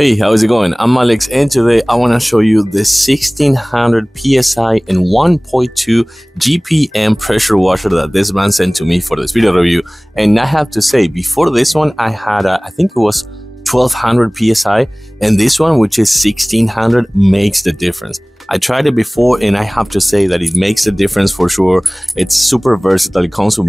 Hey, how's it going? I'm Alex and today I want to show you the 1600 PSI and 1.2 GPM pressure washer that this man sent to me for this video review. And I have to say, before this one, I had, a, I think it was 1200 PSI and this one, which is 1600 makes the difference. I tried it before and I have to say that it makes a difference for sure. It's super versatile. It comes with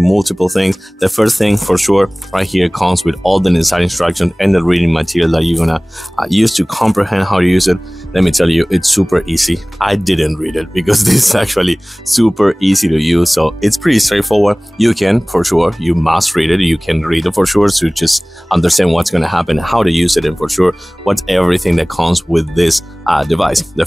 multiple things. The first thing for sure right here comes with all the necessary instructions and the reading material that you're gonna uh, use to comprehend how to use it. Let me tell you, it's super easy. I didn't read it because this is actually super easy to use. So it's pretty straightforward. You can for sure, you must read it. You can read it for sure to just understand what's gonna happen, how to use it, and for sure what's everything that comes with this uh, device. The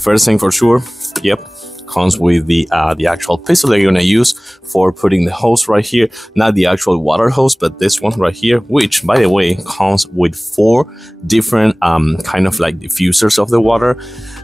first thing for sure Yep, comes with the uh, the actual pistol that you're gonna use for putting the hose right here. Not the actual water hose but this one right here which by the way comes with four different um, kind of like diffusers of the water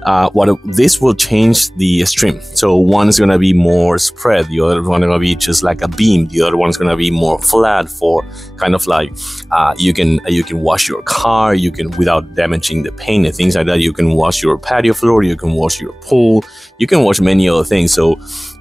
uh, what this will change the stream so one is gonna be more spread the other one gonna be just like a beam the other one's gonna be more flat for kind of like uh, you can you can wash your car you can without damaging the paint and things like that you can wash your patio floor you can wash your pool you can wash many other things. So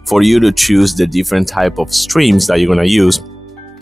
for you to choose the different type of streams that you're going to use,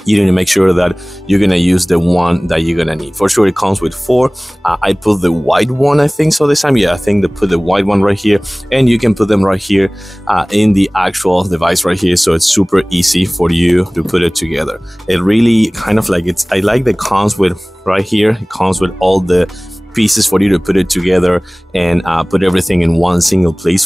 you need to make sure that you're to use the one that you're to need. For sure, it comes with four. Uh, I put the white one, I think so this time. Yeah, I think they put the white one right here. And you can put them right here uh, in the actual device right here. So it's super easy for you to put it together. It really kind of like it's, I like the comes with right here. It comes with all the pieces for you to put it together and uh, put everything in one single place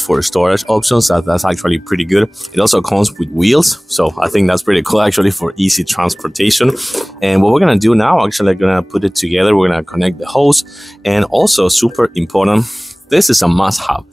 for storage options. That, that's actually pretty good. It also comes with wheels. So I think that's pretty cool actually for easy transportation. And what we're to do now, actually, to put it together. We're to connect the hose and also super important. This is a must have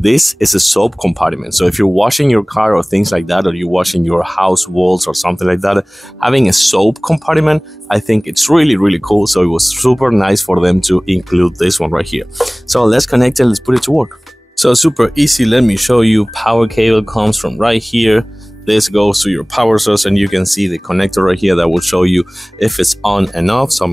this is a soap compartment. So if you're washing your car or things like that, or you're washing your house walls or something like that, having a soap compartment, I think it's really, really cool. So it was super nice for them to include this one right here. So let's connect it, let's put it to work. So super easy, let me show you. Power cable comes from right here. This goes to your power source and you can see the connector right here that will show you if it's on and off. So I'm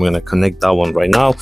gonna connect that one right now.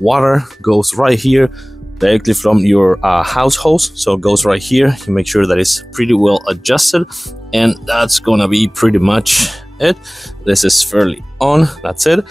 Water goes right here directly from your uh, house hose. So it goes right here. You make sure that it's pretty well adjusted and that's gonna be pretty much it. This is fairly on, that's it.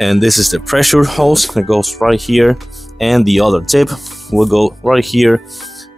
And this is the pressure hose that goes right here. And the other tip will go right here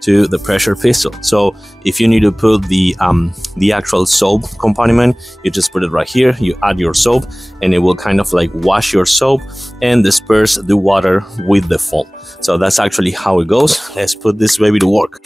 to the pressure pistol. So if you need to put the um, the actual soap compartment, you just put it right here. You add your soap, and it will kind of like wash your soap and disperse the water with the foam. So that's actually how it goes. Let's put this baby to work.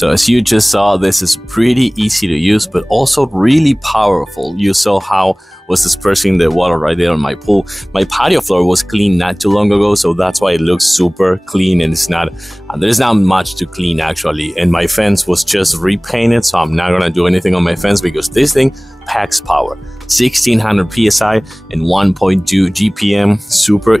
So as you just saw, this is pretty easy to use, but also really powerful. You saw how was dispersing the water right there on my pool. My patio floor was clean not too long ago, so that's why it looks super clean and it's not, uh, there's not much to clean actually. And my fence was just repainted, so I'm not gonna do anything on my fence because this thing packs power. 1600 psi and 1.2 GPM, super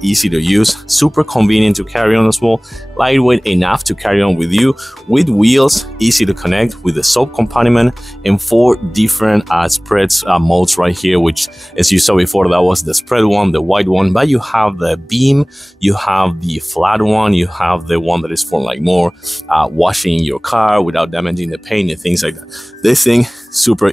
easy to use, super convenient to carry on as well, lightweight enough to carry on with you, with wheels, easy to connect with the soap compartment, and four different uh, spreads uh, modes right here, which as you saw before, that was the spread one, the white one, but you have the beam, you have the flat one, you have the one that is for like more uh, washing your car without damaging the paint and things like that. This thing, super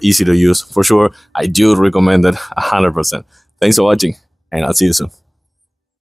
easy to use for sure. I do recommend it 100%. Thanks for watching and I'll see you soon.